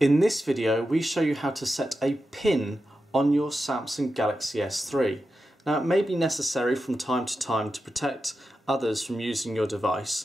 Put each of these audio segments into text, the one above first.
In this video we show you how to set a pin on your Samsung Galaxy S3. Now it may be necessary from time to time to protect others from using your device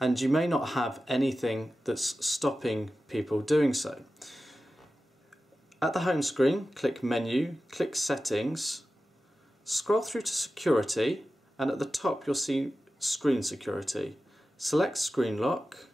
and you may not have anything that's stopping people doing so. At the home screen, click Menu, click Settings, scroll through to Security and at the top you'll see Screen Security. Select Screen Lock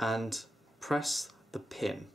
and press the pin.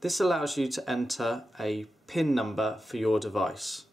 This allows you to enter a PIN number for your device.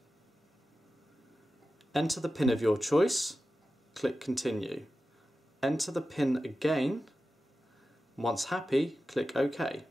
Enter the PIN of your choice, click Continue. Enter the PIN again, once happy, click OK.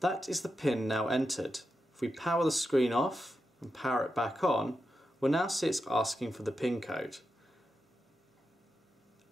That is the PIN now entered. If we power the screen off and power it back on, we'll now see it's asking for the PIN code.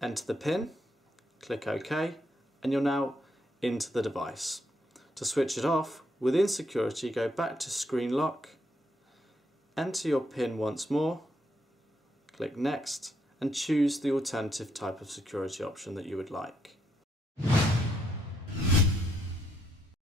Enter the PIN, click OK, and you're now into the device. To switch it off, within security go back to screen lock, enter your PIN once more, click next and choose the alternative type of security option that you would like.